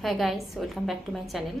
hi guys welcome back to my channel